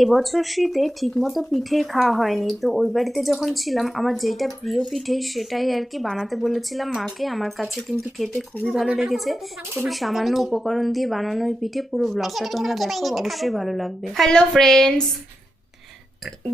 এবছর শীতে ঠিকমতো পিঠে খাওয়া হয়নি। তো ওই বাড়িতে যখন ছিলাম, আমার যেটা প্রিয় পিঠে সেটাই আর কি বানাতে বলেছিলাম মাকে। আমার কাছে কিন্তু খেতে খুবই ভালো লেগেছে। খুবই সামান্য উপকরণ দিয়ে বানানো ওই পিঠে। পুরো ব্লগটা তোমরা দেখো, অবশ্যই ভালো লাগবে। হ্যালো ফ্রেন্ডস,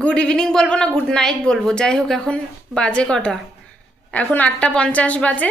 গুড ইভিনিং বলব না, গুড নাইট বলব। যাই হোক, এখন বাজে কটা? এখন আটটা পঞ্চাশ বাজে।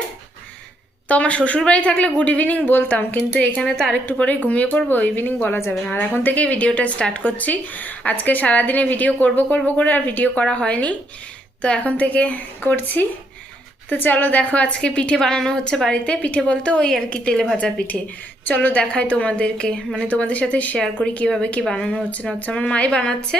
তো আমার শ্বশুর বাড়ি থাকলে গুড ইভিনিং বলতাম, কিন্তু এখানে তো আরেকটু পরেই ঘুমিয়ে পড়ব ইভিনিং বলা যাবে না। আর এখন থেকেই ভিডিওটা স্টার্ট করছি। আজকে সারাদিনে ভিডিও করব করব করে, আর ভিডিও করা হয়নি। তো এখন থেকে করছি। তো চলো দেখো আজকে পিঠে বানানো হচ্ছে বাড়িতে। পিঠে বলতে ওই আর কি, তেলে ভাজা পিঠে। চলো দেখাই তোমাদেরকে মানে তোমাদের সাথে শেয়ার করি কীভাবে কি বানানো হচ্ছে না হচ্ছে। আমার মাই বানাচ্ছে।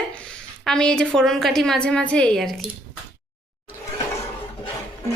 আমি এই যে ফোড়ন কাটি মাঝে মাঝে এই আর কি।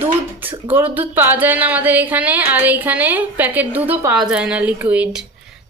দুধ গরুর দুধ পাওয়া যায় না আমাদের এখানে আর এইখানে প্যাকেট দুধও পাওয়া যায় না লিকুইড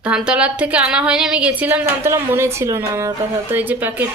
ধানতলার থেকে আনা হয়নি আমি গেছিলাম ধানতলা মনে ছিল না আমার কথা। তো এই যে প্যাকেট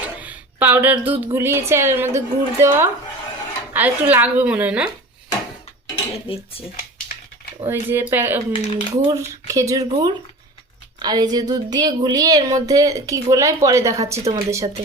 পাউডার দুধ গুলিয়েছে আর এর মধ্যে গুড় দেওয়া আর একটু লাগবে মনে হয় না? দিচ্ছি। ওই যে গুড় খেজুর গুড় আর এই যে দুধ দিয়ে গুলিয়ে এর মধ্যে কি গোলায় পরে দেখাচ্ছি তোমাদের সাথে।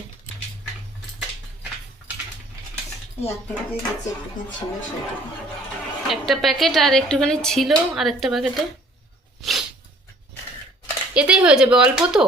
একটা প্যাকেট আর একটুখানি ছিল আর একটা প্যাকেটে? এতেই হয়ে যাবে অল্প তো?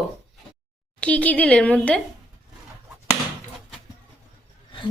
কি কি দিলে এর মধ্যে?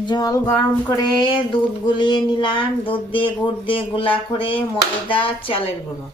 জল গরম করে দুধ গুলিয়ে নিলাম দুধ দিয়ে গুড় দিয়ে গুলা করে ময়দা চালের গুঁড়ো।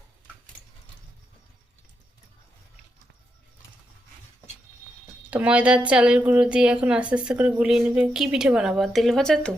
তো ময়দার চালের গুঁড়ো দিয়ে এখন আস্তে আস্তে করে গুলিয়ে নেবে। কি পিঠে বানাবো? আর তেলে ভাজা তো?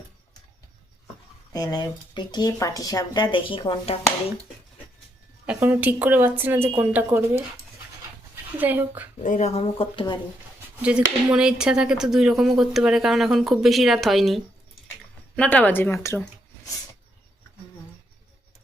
তেলের পিঠে পাটি সাপটা দেখি কোনটা করি। এখনও ঠিক করে পাচ্ছি না যে কোনটা করবে। যাই হোক। দুই রকমও করতে পারি। যদি খুব মনে ইচ্ছা থাকে তো দুই রকমও করতে পারে কারণ এখন খুব বেশি রাত হয়নি। নটা বাজে মাত্র।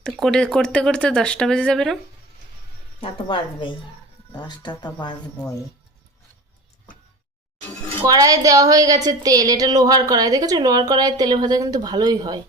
তো করে করতে করতে দশটা বেজে যাবে না? তা তো বাজবেই। দশটা তো বাজবই। কড়াইয়ে দেওয়া হয়ে গেছে তেল, এটা লোহার কড়াই। দেখেছ? লোহার কড়াইয়ের তেলে ভাজা কিন্তু ভালোই হয়।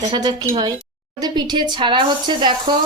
দেখা যাক কি হয়। পিঠে ছাড়া হচ্ছে, দেখো।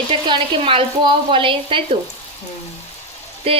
এটাকে অনেকে মালপোয়াও বলে, তাই তো? তে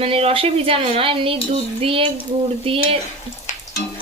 মানে রসে ভিজানো না, এমনি দুধ দিয়ে, গুড় দিয়ে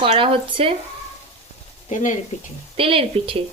করা হচ্ছে তেলের পিঠে তেলের পিঠে।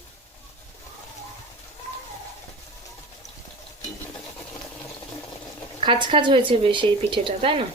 খাচ খাজ হয়েছে বেশ এই পিঠেটা তাই না?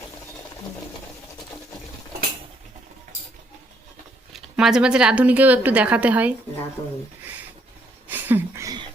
মাঝে মাঝে রাঁধুনিকেও একটু দেখাতে হয়।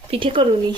পিঠে করুনি।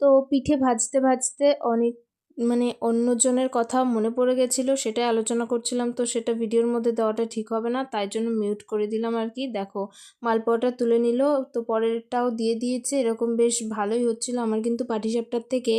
তো পিঠে ভাজতে ভাজতে অনেক মানে অন্যজনের কথা মনে পড়ে গেছিল, সেটাই আলোচনা করছিলাম, তো সেটা ভিডিওর মধ্যে দেওয়াটা ঠিক হবে না, তাই জন্য মিউট করে দিলাম আর কি। দেখো, মালপোয়াটা তুলে নিল, তো পরেরটাও দিয়ে দিয়েছে, এরকম বেশ ভালোই হচ্ছিল। আমার কিন্তু পাটিসাপটার থেকে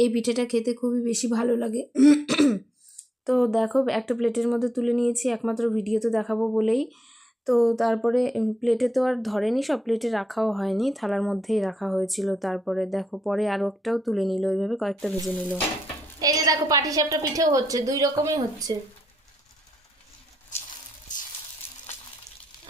এই পিঠেটা খেতে খুবই বেশি ভালো লাগে। তো দেখো, একটা প্লেটের মধ্যে তুলে নিয়েছি, একমাত্র ভিডিওতে দেখাবো বলেই। তো তারপরে প্লেটে তো আর ধরেনি, সব প্লেটে রাখাও হয়নি, থালার মধ্যেই রাখা হয়েছিল। তারপরে দেখো, পরে আরও একটাও তুলে নিল ওইভাবে কয়েকটা ভেজে নিল। এই যে দেখো পাটি সাপটা পিঠেও হচ্ছে দুই রকমই হচ্ছে।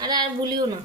আরে আর বলিও না।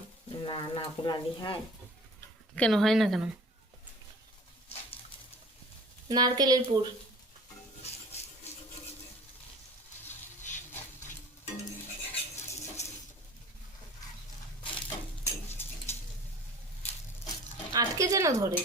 না না পুরালি হয়। কেন হয় না কেন? নারকেলের পুর। আটকে যেন ধরে।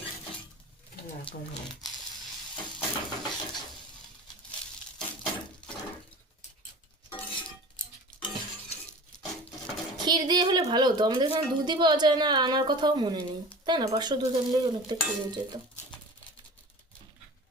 ক্ষীর দিয়ে হলে ভালো হতো। আমাদের এখানে দুধই পাওয়া যায় না আনার কথাও মনে নেই। তাই না? পাঁচশো দুধ আনলেই অনেকটা ক্ষীর হয়ে যেত।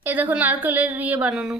এই দেখো নারকেলের ইয়ে বানানো।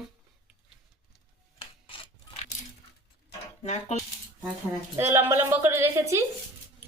নারকল রাখা রাখি এটা লম্বা লম্বা করে রেখেছি।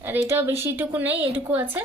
আর এটাও বেশিটুকু নেই এটুকু আছে।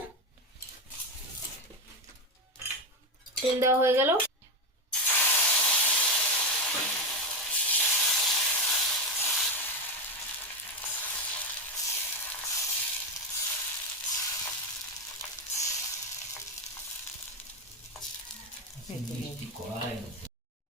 তেল দেওয়া হয়ে গেল।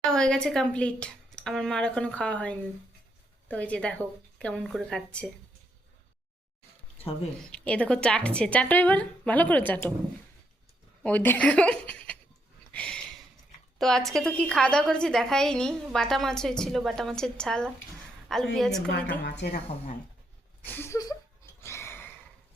হয়ে গেছে কমপ্লিট আমার মার এখনও খাওয়া হয়নি। তো ওই যে দেখো কেমন করে খাচ্ছে। এ দেখো চাটছে। চাটো এবার ভালো করে চাটো। ওই দেখো। তো আজকে তো কি খাওয়া দাওয়া করেছি দেখাইনি। বাটা মাছ হয়েছিল বাটা মাছের ঝাল আলু পেঁয়াজ করে মাছ এরকম হয়।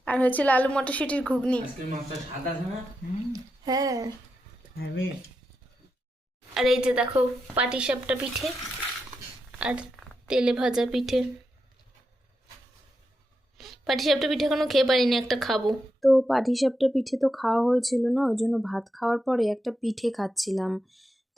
আর হয়েছিল আলু মটরশুঁটির ঘুগনি। হ্যাঁ। আর এই যে দেখো পাটি সাপটা পিঠে আর তেলে ভাজা পিঠে। পাটি সাপটা পিঠে এখনও খেয়ে পারিনি, একটা খাব। তো পাটি সাপটা পিঠে তো খাওয়া হয়েছিল না, ওই জন্য ভাত খাওয়ার পরে একটা পিঠে খাচ্ছিলাম।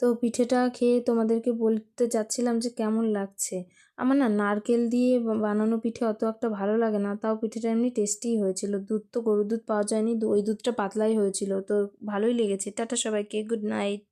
তো পিঠেটা খেয়ে তোমাদেরকে বলতে যাচ্ছিলাম যে কেমন লাগছে। আমার না নারকেল দিয়ে বানানো পিঠে অত একটা ভালো লাগে না, তাও পিঠেটা এমনি টেস্টিই হয়েছিল। দুধ তো গরুর দুধ পাওয়া যায়নি ওই দুধটা পাতলাই হয়েছিল, তো ভালোই লেগেছে। টাটা সবাইকে গুড নাইট